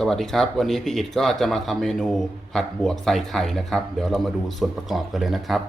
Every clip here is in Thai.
สวัสดีครับ วันนี้พี่อิดก็จะมาทำเมนูผัดบวบใส่ไข่นะครับ เดี๋ยวเรามาดูส่วนประกอบกันเลยนะครับ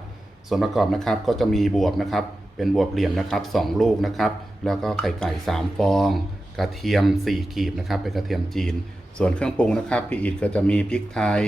ส่วนประกอบนะครับก็จะมีบวบนะครับ เป็นบวบเหลี่ยมนะครับสองลูกนะครับ แล้วก็ไข่ไก่สามฟอง กระเทียมสี่กีบนะครับ เป็นกระเทียมจีน ส่วนเครื่องปรุงนะครับพี่อิดก็จะมีพริกไทย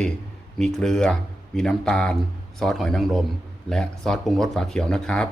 มีเกลือ มีน้ำตาล ซอสหอยนางรม และซอสปรุงรสฝาเขียวนะครับ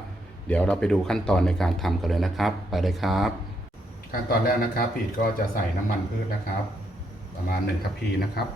เดี๋ยวเราไปดูขั้นตอนในการทำกันเลยนะครับ ไปเลยครับ ขั้นตอนแรกนะครับพี่อิดก็จะใส่น้ำมันพืชนะครับ ประมาณ1ทัพพีนะครับ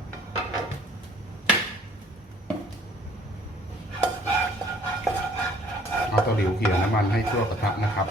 เอาตะหลิวเขี่ยน้ำมันให้ทั่วกระทะนะครับ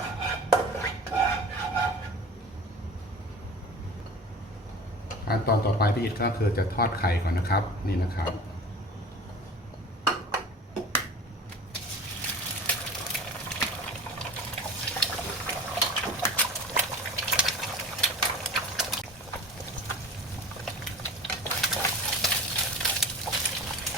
ขั้นตอนต่อไปพี่อิดก็คือจะทอดไข่ก่อนนะครับ นี่นะครับ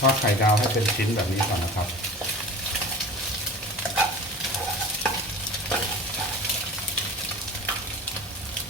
ทอดไข่ดาวให้เป็นชิ้นแบบนี้ก่อนนะครับ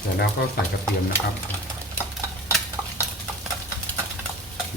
เสร็จแล้วก็ใส่กระเทียมนะครับ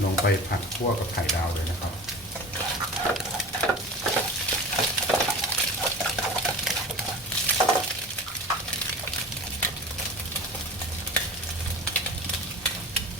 ลงไปผัดคั่วกับไข่ดาวเลยนะครับ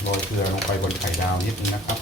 โรยเกลือลงไปบนไข่ดาวนิดนึงนะครับ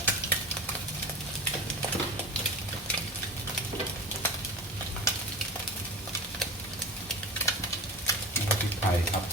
แล้วก็พริกไทยครับ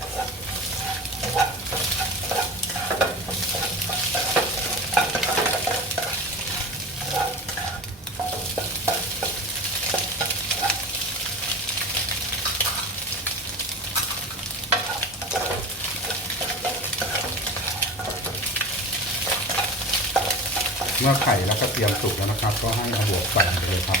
เมื่อไข่และกระเทียมสุกแล้วนะครับ ก็ให้เอาหัวใส่ไปเลยครับ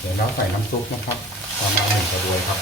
เดี๋ยวเราใส่น้ำซุปนะครับประมาณหนึ่งกระบวยครับ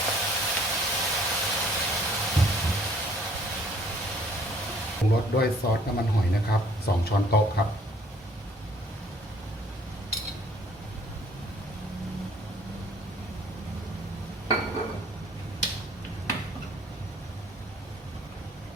ปรุงรสด้วยซอสน้ำมันหอยนะครับสองช้อนโต๊ะครับ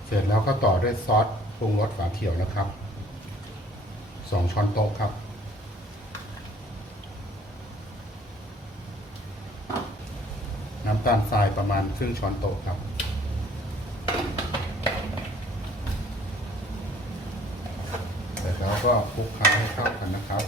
เสร็จแล้วก็ต่อด้วยซอสปรุงรสฝาเขียวนะครับสองช้อนโต๊ะครับ น้ำตาลทรายประมาณครึ่งช้อนโต๊ะครับ เสร็จแล้วก็คลุกเคล้าให้เข้ากันนะครับ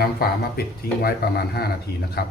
นำฝามาปิดทิ้งไว้ประมาณ 5 นาทีนะครับ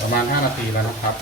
ประมาณ 5 นาทีแล้วนะครับ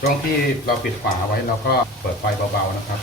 ช่วงที่เราปิดฝาไว้เราก็เปิดไฟเบาๆนะครับ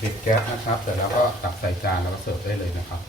ปิดแก๊สนะครับ เสร็จแล้วก็ตักใส่จานแล้วก็เสิร์ฟได้เลยนะครับ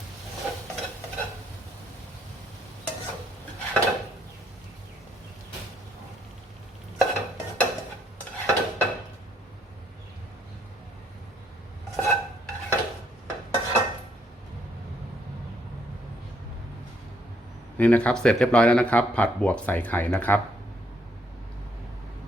นี่นะครับเสร็จเรียบร้อยแล้วนะครับ ผัดบวบใส่ไข่นะครับ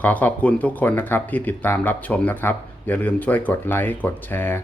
ขอขอบคุณทุกคนนะครับที่ติดตามรับชมนะครับ อย่าลืมช่วยกดไลค์กดแชร์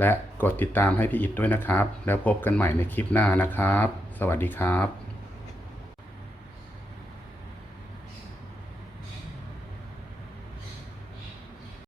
และกดติดตามให้พี่อิดด้วยนะครับ แล้วพบกันใหม่ในคลิปหน้านะครับ สวัสดีครับ